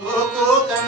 कोकण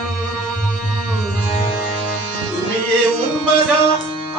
तुम्ही येऊन बघा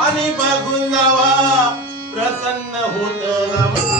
आणि बघून जावा प्रसन्न होत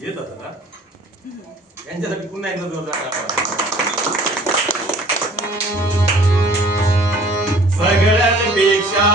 येत असतात. यांच्यासाठी पुन्हा एकदा जोरदार. सगळ्यांपेक्षा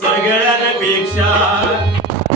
सगळ्यांपेक्षा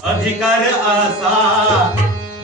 अधिकार असा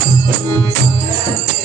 भगव सगळ्यांपेक्षा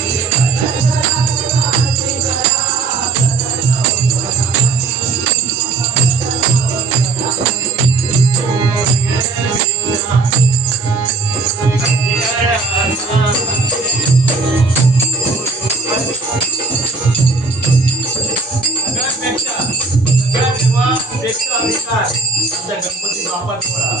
अधिकार आमच्या गणपती बाप्पांमुळा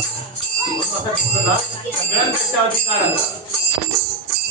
म्हणून असा ठरवला, सगळ्यांपेक्षा अधिकार आला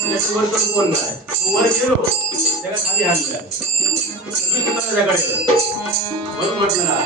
त्याच्यावर पण कोण नाही तो वर गेलो त्याला खाली आणलं. सगळी सुद्धा त्याच्याकडे म्हणून म्हटलं ना.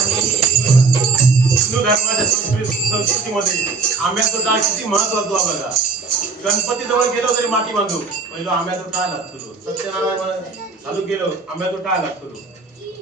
हिंदू धर्माच्या संस्कृतीमध्ये आंब्याचा डाळ किती महत्वाचं आहे बघा. गणपती जवळ गेलो तरी माती बांधू. पहिलं आंब्याचा टाळ लागतो सत्यनारायण चालू गेलो आंब्याचा टाळ लागतो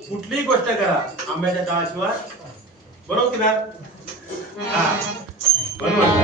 कुठलीही गोष्ट करा आंब्याच्या टाळाशिवाय बरोबर की ना बरोबर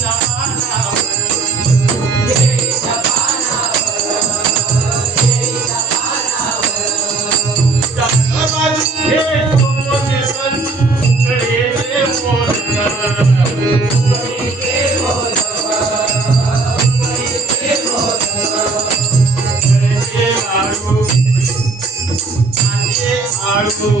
कांदे आळू.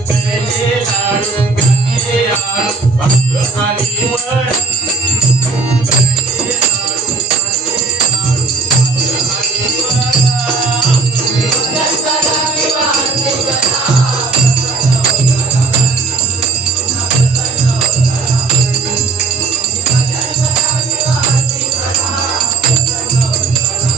करते लाडू,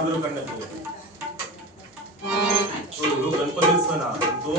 साजरं करण्यात येतो. तो जो गणपती सण आहे तो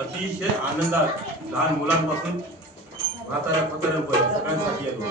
अतिशय आनंदात लहान मुलांपासून म्हाताऱ्या पताऱ्यांपर्यंत सगळ्यांसाठी येतो.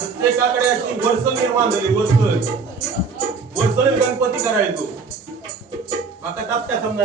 प्रत्येकाकडे अशी वर्सल निर्माण झाली वर्सल वर्सल गणपती करायचो आता टप्प्या समजा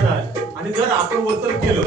आणि जर आपण वर्सल केलं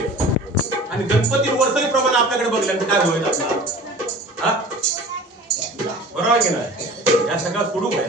आणि गणपती वर्सल प्रमाण आपल्याकडे बघल्यानंतर काय होईल आपला? हा? बरोबर आहे की नाही? या सगळ्या सोडू घ्या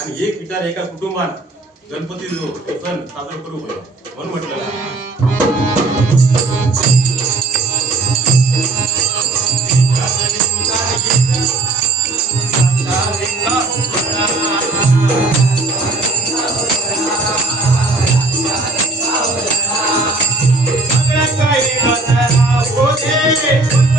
आणि एक विचार एका कुटुंबात गणपती जो सण साजरा करू म्हणून म्हटलं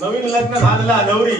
नवीन लग्न झालेला नवरी.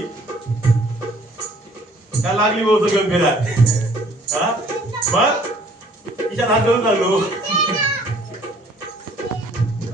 त्या लागली बोलतो गंभीरा हा? मग? तिच्या हात धरून लागलो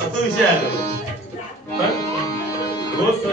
असा विषय आलो. पण रोज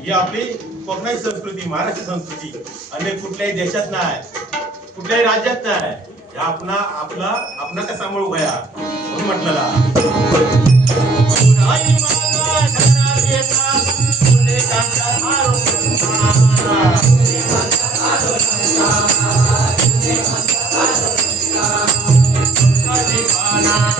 ही आपली कोकणाची संस्कृती महाराष्ट्र संस्कृती. अन्य कुठल्याही देशात नाही. कुठल्याही राज्यात नाही. आपला आपणा आपला आपण का सांभाळू भया म्हणून म्हटलं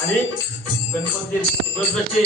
आणि गणपती जसे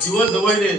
दिवस जवळले.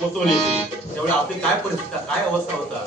पोचवले. त्यामुळे आपली काय परिस्थिती काय अवस्था होता?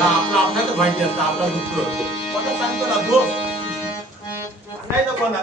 आपला आपल्याला माहिती असतं आपला दुःख. कोणा सांगतो ना गो नाही तर कोणा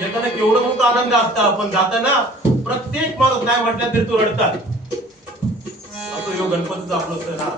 येताना केवढं मोठं आनंद असता पण जाताना प्रत्येक माणूस नाही म्हटलं तरी तो रडतात. असं यो गणपतीचा आपलं सण हा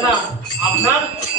पण जाताना आपला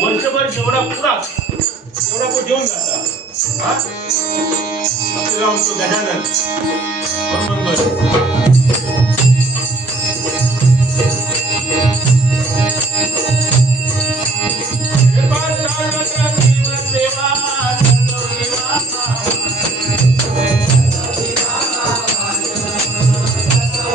वर्षभर जेवढा पुरा तेवढा तो देऊन जाता हा? गजानन